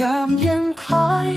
ยามเย็นคล้าย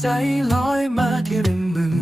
ใจลอยมาที่ริมบึง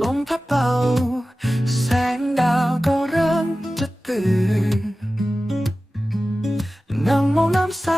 ลมพัดเบา แสงดาวก็เริ่มจะตื่นนั่งมองน้ำใส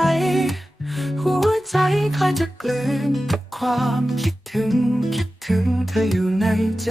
หัวใจคล้ายจะกลืนกับความคิดถึง คิดถึงเธออยู่ในใจ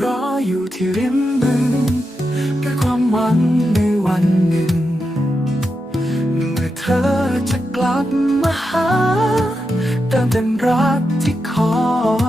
รออยู่ที่ริมบึงด้วยความหวังในวันหนึ่ง หา เติมเต็มรักที่คอ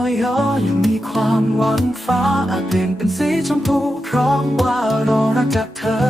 ยยอยังมีความหวังฟ้าอาจเปลี่ยนเป็นสีชมพูเพราะว่ารอรักจากเธอ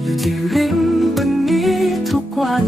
อยู่ที่ริมบึงนี้ทุกวัน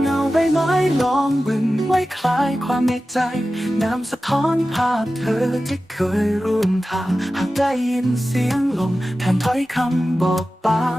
เงาใบไม้ลองบึงไว้คลายความในใจ น้ำสะท้อนภาพเธอที่เคยร่วมทาง หากได้ยินเสียงลมแทนถ้อยคำบอกบาง